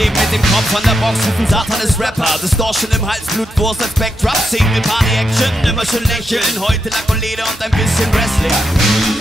Leben mit dem Kopf von der Box, rufen Satan ist Rapper. Distortion im Hals, Blutwurst als Backdrop, Single Party Action, immer schön lächeln. Heute Lack und Leder und ein bisschen Wrestling.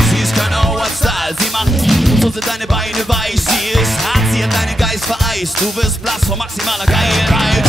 Sie ist kein Howard-Style, sie macht so sind deine Beine weich. Sie ist hart, sie hat deinen Geist vereist. Du wirst blass vor maximaler Geilheit.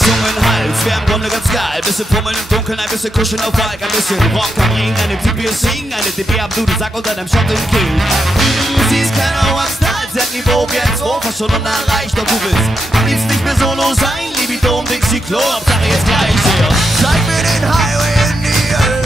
Zungen Hals, wär im Grunde ganz geil. Bisschen Pummeln im Dunkeln, ein bisschen Kuscheln auf Walk, ein bisschen Rock am Ring, eine DB singen, eine DB am Dudelsack unter deinem Shot im Kiel. Hm, sie ist keine da, sie hat Niveau wie ein Zwurfer schon unerreicht, doch du willst am liebsten nicht mehr solo sein, Libido und Dixie Klo, Hauptsache jetzt gleich sehr. Zeig mir den Highway in die Hölle.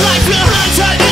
Like behind.